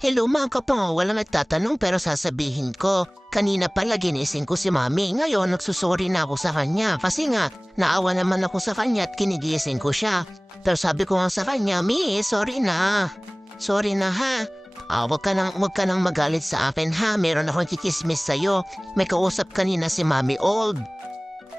Hello mga kapong, walang nagtatanong pero sasabihin ko. Kanina pala ginising ko si mami, ngayon nagsusori na ako sa kanya. Kasi nga, naawa naman ako sa kanya at kinigising ko siya. Pero sabi ko nga sa kanya, Mi, sorry na. Sorry na ha. Ah, wag ka nang, wag ka nang magalit sa akin ha. Meron akong kikismis sa'yo. May kausap kanina si Mami Old.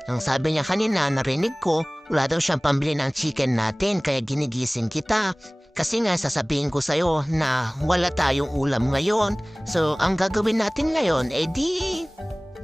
Ang sabi niya kanina, narinig ko, wala daw siyang pambili ng chicken natin kaya ginigising kita. Kasi nga sasabihin ko sa'yo na wala tayong ulam ngayon. So, ang gagawin natin ngayon, eh di...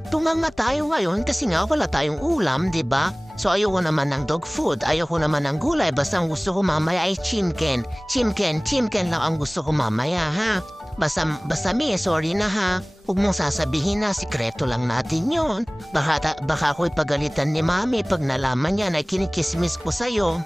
Tumanga tayo ngayon kasi nga wala tayong ulam, di ba? So ayoko naman ng dog food, ayoko naman ng gulay, basta ang gusto ko mamaya ay chimken. Chimken, chimken lang ang gusto ko mamaya, ha? Basta, basta mi, sorry na ha. Huwag mong sasabihin na sikreto lang natin yon. Baka, ta- baka ako'y pagalitan ni mami pag nalaman niya na kinikismis ko sa'yo.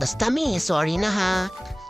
Basta mi, sorry na ha.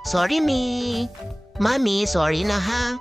Sorry mi. Mami, sorry na ha.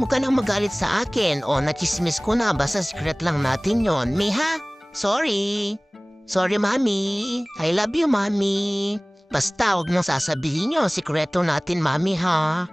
Mukha nang magalit sa akin o nachismis ko na basta secret lang natin yon. Mi ha? Sorry. Sorry mami. I love you mami. Basta huwag mong sasabihin yun. Sikreto natin mami ha.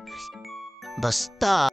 Basta.